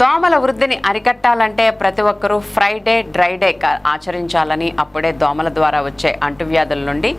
దోమల వృద్ధిని అరికట్టాలంటే ప్రతి ఒక్కరూ ఫ్రైడే డ్రైడే ఆచరించాలని అప్పుడే దోమల ద్వారా వచ్చే అంటువ్యాధుల నుండి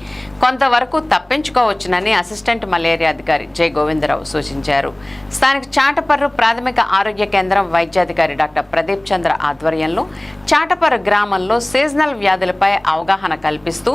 కొంతవరకు తప్పించుకోవచ్చునని అసిస్టెంట్ మలేరియా అధికారి జె. గోవిందరావు సూచించారు. స్థానిక చాటపర్రు ప్రాథమిక ఆరోగ్య కేంద్రం వైద్యాధికారి డాక్టర్ ప్రదీప్ చంద్ర ఆధ్వర్యంలో చాటపర్రు గ్రామంలో సీజనల్ వ్యాధులపై అవగాహన కల్పిస్తూ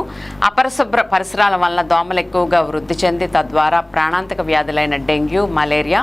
అపరిశుభ్ర పరిసరాల వల్ల దోమలు ఎక్కువగా వృద్ధి చెంది తద్వారా ప్రాణాంతక వ్యాధులైన డెంగ్యూ మలేరియా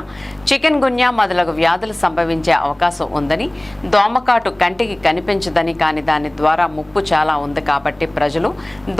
చికెన్ గున్యా మొదలగు వ్యాధులు సంభవించే అవకాశం ఉందని దోమకాటు కంటికి కనిపించదని కానీ దాని ద్వారా ముప్పు చాలా ఉంది కాబట్టి ప్రజలు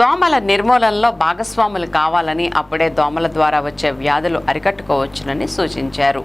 దోమల నిర్మూలనలో భాగస్వాములు కావాలని అప్పుడే దోమల ద్వారా వచ్చే వ్యాధులు అరికట్టుకోవచ్చునని సూచించారు.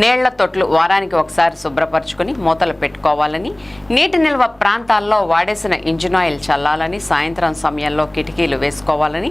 నీళ్ళ తొట్లు వారానికి ఒకసారి శుభ్రపరచుకుని మూతలు పెట్టుకోవాలని నీటి నిల్వ ప్రాంతాల్లో వాడేసిన ఇంజిన్ ఆయిల్ చల్లాలని సాయంత్రం సమయంలో కిటికీలు వేసుకోవాలని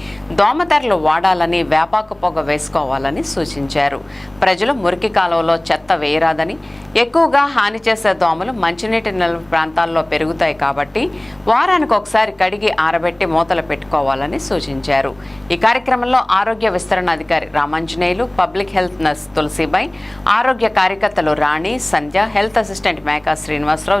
దోమతెరలు వాడాలని వేపాకు పొగ వేసుకోవాలని సూచించారు. ప్రజలు మురికి కాలువలో చెత్త వేయరాదని ఎక్కువగా హాని చేసే దోమలు మంచినీటి నిల్వ ప్రాంతాల్లో పెరుగుతాయి కాబట్టి వారానికి ఒకసారి కడిగి ఆరబెట్టి మూతలు పెట్టుకోవాలని సూచించారు. ఈ కార్యక్రమంలో ఆరోగ్య విస్తరణ అధికారి Ramanjaneyulu public health nurse Tulasibai ఆరోగ్య కార్యకర్తలు రాణి సంధ్య హెల్త్ అసిస్టెంట్ మేకా శ్రీనివాసరావు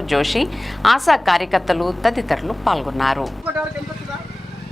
జోషి ఆశా కార్యకర్తలు తదితరులు పాల్గొన్నారు. కనిపిస్తుందా.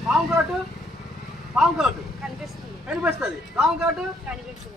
పాము కనిపిస్తుంది.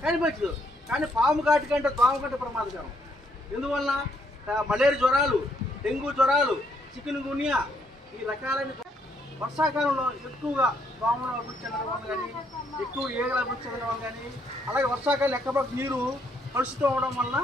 కనిపించదు. కానీ పాము కాటు కంటే దోమ కంటే ప్రమాదకరం. ఎందువల్ల? మలేరియా జ్వరాలు డెంగ్యూ జ్వరాలు చికెన్ గునియా ఈ రకాలైన వర్షాకాలంలో ఎక్కువగా దోమలు అభివృద్ధి చెందడం వల్ల కానీ ఎక్కువ ఏగలు అభివృద్ధి చెందడం వల్ల కానీ అలాగే వర్షాకాలం ఎక్కబోక నీరు కలుషితం అవడం వల్ల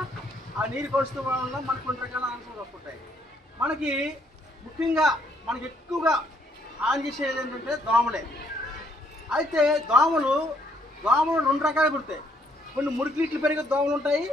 ఆ నీరు కలుషితం అవడం వల్ల మనకు కొన్ని రకాల ఆన్సర్లు వస్తుంటాయి. మనకి ముఖ్యంగా మనకి ఎక్కువగా ఆన్ చేసేది ఏంటంటే దోమలే. అయితే దోమలు దోమలు రెండు రకాలు పుడతాయి కొన్ని మురికిలీట్లు పెరిగే దోమలు ఉంటాయి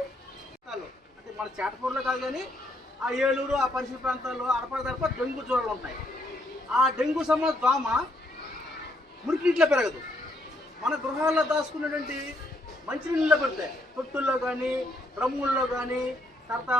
మన చేటపూర్లో కాదు కానీ ఆ ఏలూరు ఆ పరిసర ప్రాంతాల్లో అడపడ తడప డెంగ్యూ జ్వరాలు ఉంటాయి. ఆ డెంగ్యూ సమ దోమ మురికిలీట్లో పెరగదు. మన గృహాల్లో దాచుకున్నటువంటి మంచినీళ్ళలో పెడతాయి. తొట్టుల్లో కానీ డ్రమ్ముల్లో కానీ తర్వాత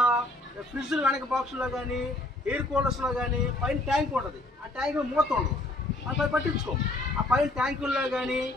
ఫ్రిడ్జ్లు వెనక బాక్సుల్లో కానీ ఎయిర్ కూలర్స్లో కానీ పైన ట్యాంక్ ఉంటుంది. ఆ ట్యాంక్ మూత ఉండదు. మనం పై పట్టించుకోం ఆ పైన ట్యాంకుల్లో కానీ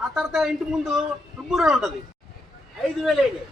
ఆ తర్వాత ఇంటి ముందు రుబ్బురు ఉంటుంది. ఐదు వేలు అయినాయి.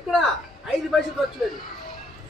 ఇక్కడ ఐదు పైసలు ఖర్చు లేదు.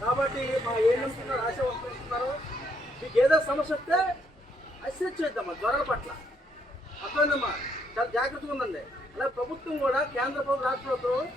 కాబట్టి మా ఏం నమ్ముతున్నారు ఆశ వస్తున్నారు మీకు ఏదో సమస్య వస్తే అసెస్ చేద్దామా? జ్వరాల పట్ల. అర్థమైందమ్మా? చాలా జాగ్రత్తగా ఉందండి అలాగే ప్రభుత్వం కూడా కేంద్ర ప్రభుత్వం రాష్ట్ర ప్రభుత్వం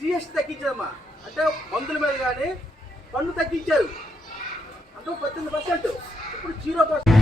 జిఎస్టీ తగ్గించారమ్మా అంటే మందుల మీద కానీ పన్ను తగ్గించారు. అంటే పద్దెనిమిది పర్సెంట్. ఇప్పుడు జీరో పర్సెంట్.